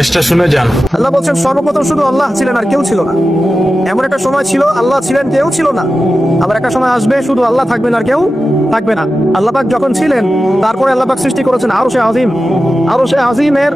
ভয়েসটা শুনে যান। আল্লাহ বলছেন, সর্বপ্রথম শুধু আল্লাহ ছিলেন আর কেউ ছিল না। এমন একটা সময় ছিল, আল্লাহ ছিলেন, কেউ ছিল না। আবার একটা সময় আসবে, শুধু আল্লাহ থাকবেন আর কেউ থাকবে না। আল্লাহ পাক যখন ছিলেন, তারপরে আল্লাহ পাক সৃষ্টি করেছেন আরও সে আজিম। আরও সে আজিমের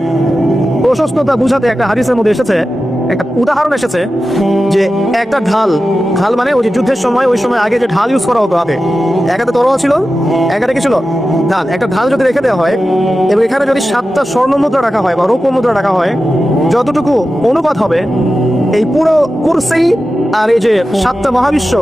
প্রশস্ততা বুঝাতে একটা হাদিসের মধ্যে এসেছে একটা উদাহরণ এসেছে যে একটা ঢাল ঢাল মানে ওই যে যুদ্ধের সময়, ওই সময় আগে যে ঢাল ইউজ করা হতো আগে একাতে তরোয়া ছিল, একাতে কি ছিল? ঢাল। একটা ঢাল যদি রেখে দেওয়া হয়, এবং এখানে যদি সাতটা স্বর্ণ মুদ্রা রাখা হয় বা রৌপ্য মুদ্রা রাখা হয়, যতটুকু অনুপাত হবে, এই পুরো কুরসি আর এই যে সাতটা মহাবিশ্ব,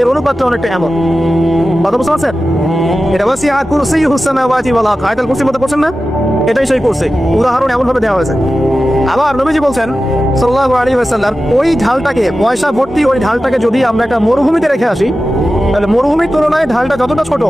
এর অনুপাতটা অনেকটা এমন। কথা বুঝতে পারছেন? এটা বলছি, আর কুরসি হুসান আওয়াজি বলা আয়তাল কুরসির মধ্যে পড়ছেন না? এটাই সেই কুরসি। উদাহরণ এমন ভাবে দেওয়া হয়েছে। আবার নবীজি বলছেন, সাল্লাল্লাহু আলাইহি ওয়াসাল্লাম, ওই ঢালটাকে, পয়সা ভর্তি ওই ঢালটাকে যদি আমরা একটা মরুভূমিতে রেখে আসি, তাহলে মরুভূমির তুলনায় ঢালটা যতটা ছোট,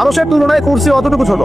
আরশের তুলনায় কুরসি অতটুকু ছোট।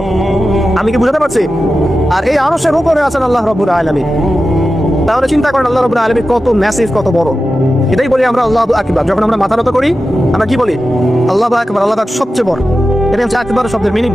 আমি কি বুঝাতে পারছি? আর এই আরশের উপরে আছেন আল্লাহ রব্বুল আলামিন। তাহলে চিন্তা করেন আল্লাহ রব্বুল আলামিন কত ম্যাসিভ কত বড়। এটাই বলি আমরা আল্লাহ আকবার। যখন আমরা মাথা নত করি, আমরা কি বলি? আল্লাহ আকবার, আল্লাহ সবচেয়ে বড়। এটা হচ্ছে আকবার শব্দের মিনিং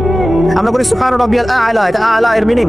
আমরা বলি সুফান রব্বিয়াল আলা, এটা আলা এর মিনিং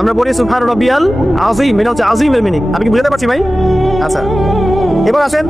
আমরা বলি সুফান রব্বিয়াল আজিম এটা হচ্ছে আজিমের মিনিং আমি কি বুঝতে পারছি ভাই? আচ্ছা। এবার আসেন।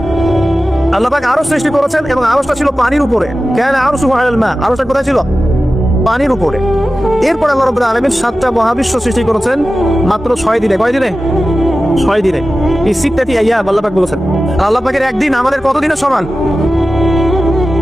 আল্লাহ আরও সৃষ্টি করেছেন এবং আরসটা ছিল পানির উপরে। কেন আরও সুফান মা। আরসটা কোথায় ছিল? পানির উপরে। এরপর আল্লাহ রব্বুল আলামিন সাতটা মহাবিশ্ব সৃষ্টি করেছেন মাত্র ছয় দিনে। কয় দিনে? ছয় দিনে। এই সিটটাতি আইয়া আল্লাহ পাক বলেছেন আর আল্লাহ পাকের একদিন আমাদের কত দিনের সমান?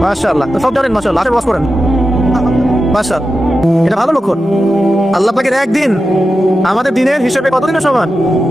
মাশাআল্লাহ। সব জানেন, মাশাআল্লাহ। আসে বস করেন মাশাআল্লাহ। এটা ভালো লক্ষণ। আল্লাহ পাকের একদিন আমাদের দিনের হিসেবে কত দিনের সমান?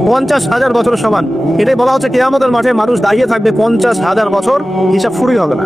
পঞ্চাশ হাজার বছরের সমান। এটাই বলা হচ্ছে কেয়ামতের মাঠে মানুষ দাঁড়িয়ে থাকবে পঞ্চাশ হাজার বছর, হিসাব শুরুই হবে না।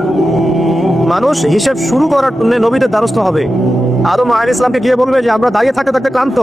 মানুষ হিসেব শুরু করার জন্য নবীদের দ্বারস্থ হবে। আদম আহ ইসলামকে গিয়ে বলবে যে, আমরা দাঁড়িয়ে থাকতে থাকতে ক্লান্ত।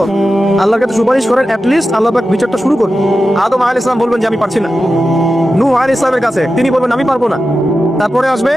আল্লাহর কাছে সুপারিশ করেন অ্যাটলিস্ট আল্লাহ পাক বিচারটা শুরু করুন। আদম আহ ইসলাম বলবেন যে, আমি পারছি না। নূহ আহ ইসলামের কাছে তিনি বলবেন, আমি পারব না। তারপরে আসবে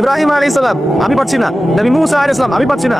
ইব্রাহিম আলী ইসলাম, আমি পারছি না। নবী মুসা আলী ইসলাম, আমি পারছি না।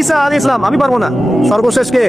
ঈসা আলী ইসলাম, আমি পারব না। সর্বশেষ কে?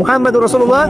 মুহাম্মদ রসুল্লাহ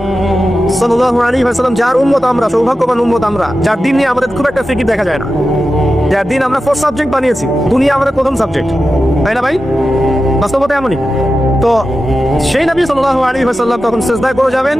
সাল্লাহ আলী যার উম্মত আমরা, সৌভাগ্যবান উম্মত আমরা, যার দিন নিয়ে আমাদের খুব একটা ফিকির দেখা যায় না। যার দিন আমরা ফোর্থ সাবজেক্ট বানিয়েছি। দুনিয়া আমাদের প্রথম সাবজেক্ট তাই না ভাই? বাস্তবতা এমনই। তো সেই নবী সাল্লাহ আলী সাল্লাম তখন সেজদায় করে যাবেন।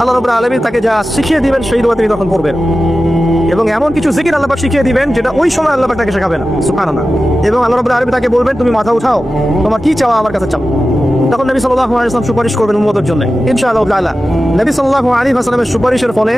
আল্লাহ রবুল্লাহ আলমী তাকে যা শিখিয়ে দিবেন সেই দোয়া তিনি তখন করবেন এবং এমন কিছু জিকির আল্লাপাক শিখিয়ে দিবেন যেটা ওই সময় আল্লাহ তাকে শেখাবে না। সুবহানাল্লাহ। এবং আল্লাহ আলামিন তাকে বলবেন, তুমি মাথা উঠাও। তোমার কি চাওয়া আমার কাছে চাও? তখন নবী সাল্লাল্লাহু আলাইহি ওয়াসাল্লাম সুপারিশ করবেন উম্মতের জন্য। ইনশাআল্লাহ তাআলা। নবী সাল্লাল্লাহু আলাইহি ওয়াসাল্লামের সুপারিশের ফলে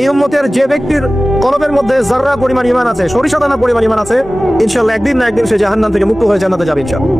এই উম্মতের যে ব্যক্তির কলবের মধ্যে জাররা পরিমাণ ইমান আছে, সরিষা দানা পরিমাণ ইমান আছে, ইনশাআল্লাহ একদিন না একদিন সে জাহান্নাম থেকে মুক্ত হয়ে জান্নাতে যাবে ইনশাআল্লাহ।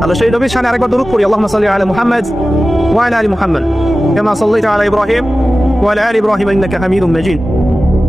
তাহলে সেই নবীর শানে আরেকবার দরুদ পড়ি আল্লাহ সাল্লি আলা মুহাম্মদ ওয়া আলা আলি মুহাম্মদ কামা সাল্লাইতা আলা ইব্রাহিম ওয়া আলা আলি ইব্রাহিম ইন্নাকা হামিদুম মাজিদ।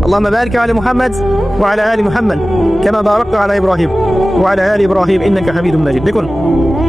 اللهم بارك على محمد وعلى ال محمد كما باركت على ابراهيم وعلى ال ابراهيم انك حميد مجيد দেখুন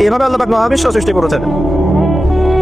এভাবে আল্লাহ পাক মহাবিশ্ব সৃষ্টি করেছেন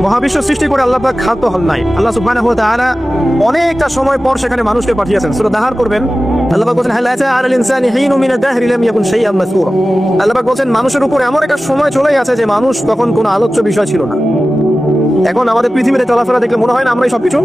মহাবিশ্ব সৃষ্টি করে আল্লাহ পাক খাদ্য হল নাই আল্লাহ সুবহানাহু ওয়া তাআলা অনেকটা সময় পর সেখানে মানুষকে পাঠিয়েছেন সূরা দাহার করবেন আল্লাহ পাক বলেন হাল আতা আলাল ইনসানি হিনু মিন আদ-দাহরি লাম ইয়াকুন শাইআন মাযকুরা আল্লাহ পাক বলেন মানুষের উপর এমন একটা সময় চলেই আছে যে মানুষ তখন কোনো আলোচ্য বিষয় ছিল না এখন আমাদের পৃথিবীতে চলাফেরা দেখলে মনে হয় না আমরাই সবকিছু?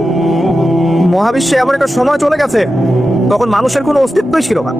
মহাবিশ্বে এমন একটা সময় চলে গেছে, তখন মানুষের কোনো অস্তিত্বই ছিল না।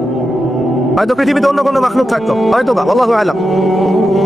হয়তো পৃথিবীতে অন্য কোনো মাখলুক থাকতো, হয়তো বা, আল্লাহ আলাম।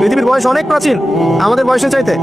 পৃথিবীর বয়স অনেক প্রাচীন, আমাদের বয়সে চাইতে।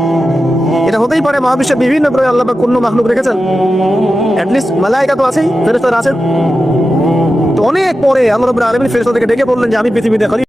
এটা হতেই পারে মহাবিশ্বের বিভিন্ন গ্রহে আল্লাহ বা কোন মাখলুক রেখেছেন। অ্যাটলিস্ট মালায়িকা তো আছেই ফেরেস্তারা আছেন। তো অনেক পরে আল্লাহ আলামিন ফেরেশতাদেরকে ডেকে বললেন যে, আমি পৃথিবীতে খালি